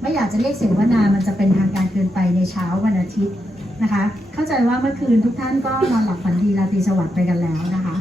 ไม่อยากจะเรียกเสวนา มันจะเป็นทางการเกินไปในเช้าวันอาทิตย์นะคะ เข้าใจว่าเมื่อคืนทุกท่านก็นอนหลับฝันดีราตรีสวัสดิ์ไปกันแล้วนะคะ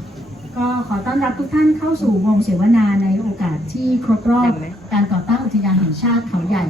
ก็ขอต้อนรับทุกท่านเข้าสู่วงเสวนาในโอกาสที่ครบรอบการก่อตั้งอุทยานแห่งชาติเขาใหญ่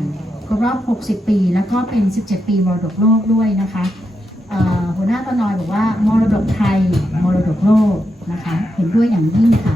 ครบรอบ 60 ปี แล้วก็เป็น 17 ปีมรดกโลกด้วยนะคะหัวหน้าตนอยบอกว่ามรดกไทยมรดกโลกนะคะเห็นด้วยอย่างยิ่งค่ะ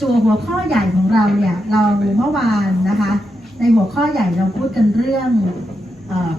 จั่วหัวข้อใหญ่ของเราเนี่ยเราเมื่อวานนะคะ ในหัวข้อใหญ่เราพูดกันเรื่อง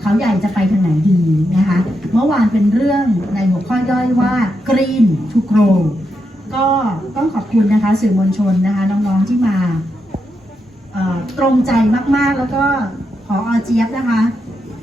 เขาใหญ่จะไปทางไหนดีนะคะ เมื่อวานเป็นเรื่องในหัวข้อย่อยว่า Green to Grow ก็ต้องขอบคุณนะคะสื่อมวลชนนะคะน้องๆที่มาตรงใจมากๆ แล้วก็พออเจี๊ยบนะคะ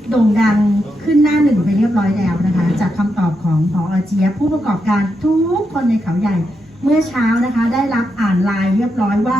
โด่งดังขึ้นหน้าหนึ่งไปเรียบร้อยแล้วนะคะ จากคำตอบของพออเจี๊ยบผู้ประกอบการทุกคนในเขาใหญ่ เมื่อเช้านะคะได้รับอ่านไลน์เรียบร้อยว่า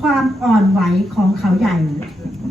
ความอ่อนไหวของเขาใหญ่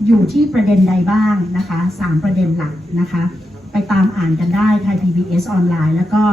อยู่ที่ประเด็นใดบ้างนะคะสามประเด็นหลักนะคะ ไปตามอ่านกันได้ไทย PBS ออนไลน์แล้วก็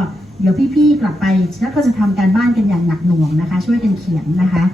เดี๋ยวพี่ๆกลับไปแล้วก็จะทำการบ้านกันอย่างหนักหน่วงนะคะ ช่วยกันเขียนนะคะ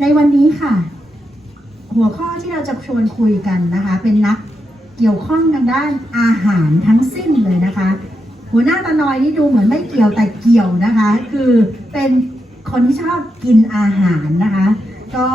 ในวันนี้ค่ะ หัวข้อที่เราจะชวนคุยกันนะคะ เป็นนักเกี่ยวข้องทางด้านอาหารทั้งสิ้นเลยนะคะ หัวหน้าตาน้อยนี่ดูเหมือนไม่เกี่ยวแต่เกี่ยวนะคะ คือเป็นคนที่ชอบกินอาหารนะคะ ก็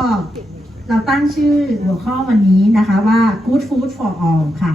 เราตั้งชื่อหัวข้อวันนี้นะคะว่า Good Food for All ค่ะ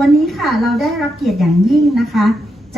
วันนี้ค่ะเราได้รับเกียรติอย่างยิ่งนะคะ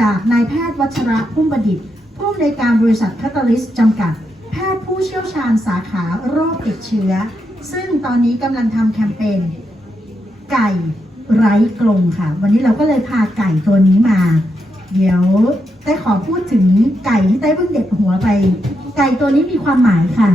จากนายแพทย์วัชระพุ่มประดิษฐ์ผู้อำนวยการบริษัทคาตาลิสจำกัด แพทย์ผู้เชี่ยวชาญสาขาโรคติดเชื้อ ซึ่งตอนนี้กำลังทำแคมเปญไก่ไร้กรงค่ะ วันนี้เราก็เลยพาไก่ตัวนี้มา เดี๋ยวได้ขอพูดถึงไก่ที่ได้เพิ่งเด็ดหัวไป ไก่ตัวนี้มีความหมายค่ะ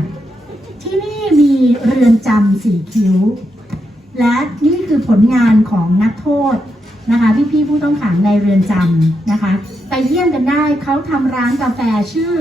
ที่นี่มีเรือนจำสีคิ้ว และนี่คือผลงานของนักโทษนะคะพี่ๆผู้ต้องขังในเรือนจำนะคะ ไปเยี่ยมกันได้เขาทำร้านกาแฟชื่อ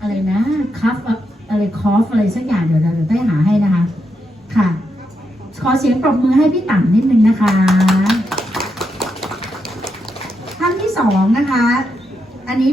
อะไรนะคัฟอะไรคอฟอะไรสักอย่างเดี๋ยวเราเดี๋ยวได้หาให้นะคะ ค่ะ ขอเสียงปรบมือให้พี่ต่ำนิดนึงนะคะท่านที่สองนะคะ อันนี้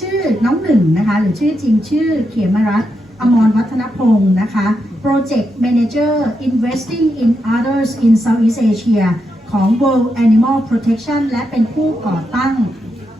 ชื่อน้องหนึ่งนะคะ หรือชื่อจริงชื่อเขมรัตน์ อมรวัฒนพงศ์นะคะ Project Manager Investing in Others in Southeast Asia ของ World Animal Protection และเป็นผู้ก่อตั้ง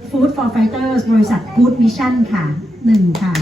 Food for Fighters บริษัท Good Mission ค่ะหนึ่งค่ะ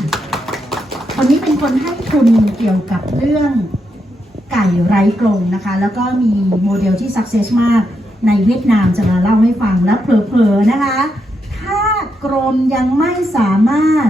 คนนี้เป็นคนให้ทุนเกี่ยวกับเรื่องไก่ไร้กรงนะคะ แล้วก็มีโมเดลที่ success มากในเวียดนามจะมาเล่าให้ฟังและเผลอๆนะคะ ถ้ากรมยังไม่สามารถ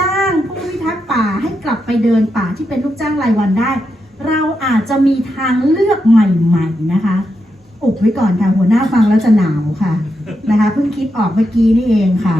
จ้างผู้พิทักษ์ป่าให้กลับไปเดินป่าที่เป็นลูกจ้างรายวันได้ เราอาจจะมีทางเลือกใหม่ๆนะคะอุบไว้ก่อนค่ะ หัวหน้าฟังแล้วจะหนาวค่ะนะคะเพิ่งคิดออกเมื่อกี้นี่เองค่ะ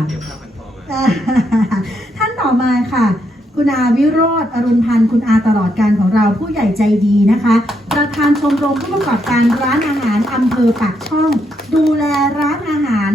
ท่านต่อมาค่ะ คุณอาวิโรธอรุณพันธ์คุณอาตลอดการของเราผู้ใหญ่ใจดีนะคะ ประธานชมรมผู้ประกอบการร้านอาหารอำเภอปากช่อง ดูแลร้านอาหาร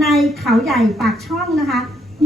ในเขาใหญ่ปากช่องนะคะ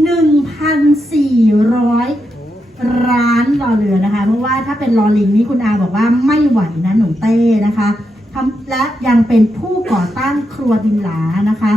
1,400 ร้านรอเรือนะคะ เพราะว่าถ้าเป็นรอลิงนี่คุณอาบอกว่าไม่ไหวนะหนูเต้นะคะทำและยังเป็นผู้ก่อตั้งครัวบินหลานะคะ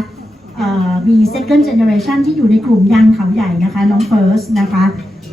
มี second generation ที่อยู่ในกลุ่มยังเขาใหญ่นะคะ น้องเฟิร์สนะคะ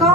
ก็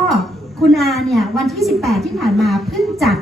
คุณอาเนี่ยวันที่ 18 ที่ผ่านมาเพิ่งจัด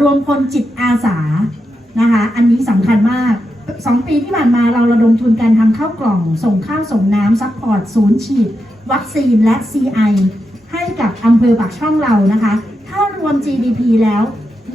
รวมพลจิตอาสานะคะ อันนี้สำคัญมาก 2ปีที่ผ่านมาเราระดมทุนการทำข้าวกล่อง ส่งข้าวส่งน้ำซัพพอร์ตศูนย์ฉีด วัคซีนและ CI ให้กับอำเภอปากช่องเรานะคะ ถ้ารวม GDP แล้ว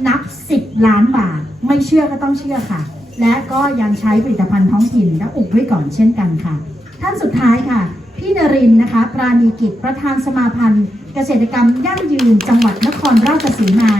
นับ 10 ล้านบาท ไม่เชื่อก็ต้องเชื่อค่ะ และก็ยังใช้ผลิตภัณฑ์ท้องถิ่นและอุบไว้ก่อนเช่นกันค่ะ ท่านสุดท้ายค่ะ พี่นรินนะคะ ปราณีกิจประธานสมาพันธ์ เกษตรกรรมยั่งยืนจังหวัดนครราชสีมา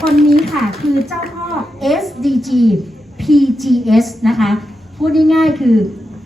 คนนี้ค่ะคือเจ้าพ่อ SDG PGS นะคะ พูดง่ายๆคือ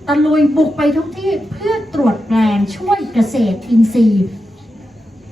ตะลุยบุกไปทุกที่เพื่อตรวจแปลงช่วยเกษตรอินทรีย์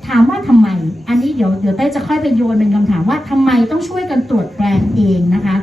ถามว่าทำไม อันนี้เดี๋ยวเดี๋ยวเต้จะค่อยไปโยนเป็นคำถามว่าทำไมต้องช่วยกันตรวจแปลงเองนะคะ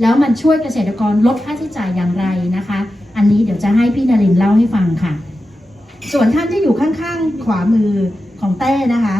แล้วมันช่วยเกษตรกรลดค่าใช้จ่ายอย่างไรนะคะ อันนี้เดี๋ยวจะให้พี่นรินเล่าให้ฟังค่ะ ส่วนท่านที่อยู่ข้างๆ ขวามือของเต้นะคะ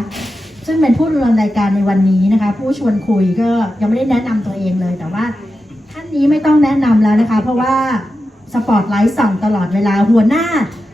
ซึ่งเป็นผู้ดำเนินรายการในวันนี้นะคะ ผู้ชวนคุยก็ยังไม่ได้แนะนำตัวเองเลยแต่ว่า นี้ไม่ต้องแนะนำแล้วนะคะ เพราะว่าสปอตไลท์ส่องตลอดเวลาหัวหน้า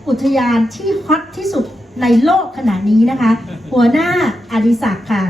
อุทยานที่ฮอตที่สุดในโลกขณะนี้นะคะ หัวหน้าอดิศักดิ์ค่ะ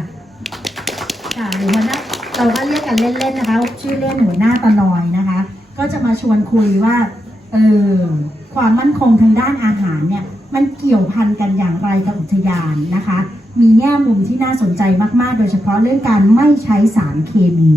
ค่ะหรือหัวหน้าเราก็เรียกกันเล่นๆนะคะ ชื่อเล่นหัวหน้าตะนอยนะคะ ก็จะมาชวนคุยว่าเออความมั่นคงทางด้านอาหารเนี่ยมันเกี่ยวพันกันอย่างไรกับอุทยานนะคะ มีแง่มุมที่น่าสนใจมากๆ โดยเฉพาะเรื่องการไม่ใช้สารเคมี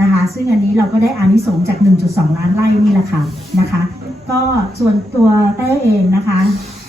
นะคะ ซึ่งอันนี้เราก็ได้อานิสงส์จาก 1.2 ล้านไร่นี่แหละค่ะนะคะ ก็ส่วนตัวเต้เองนะคะ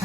เ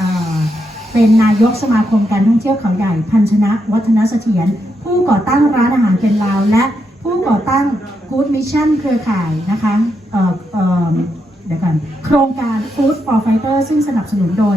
เป็นนายกสมาคมการท่องเที่ยวเขาใหญ่พันชนะวัฒนเสถียรผู้ก่อตั้งร้านอาหารเป็นลาว และผู้ก่อตั้ง Good Mission เครือข่ายนะคะเเเดี๋ยวกันโครงการ Food for Fighter ซึ่งสนับสนุนโดย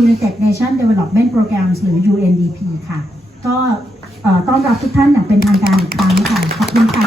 United Nation Development Programs หรือ UNDP ค่ะ ก็ต้อนรับทุกท่านอย่างเป็นทางการอีกครั้งค่ะ ขอบคุณค่ะ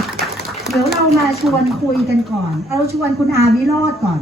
เดี๋ยวเรามาชวนคุยกันก่อน เอาชวนคุณอาวิโรธก่อน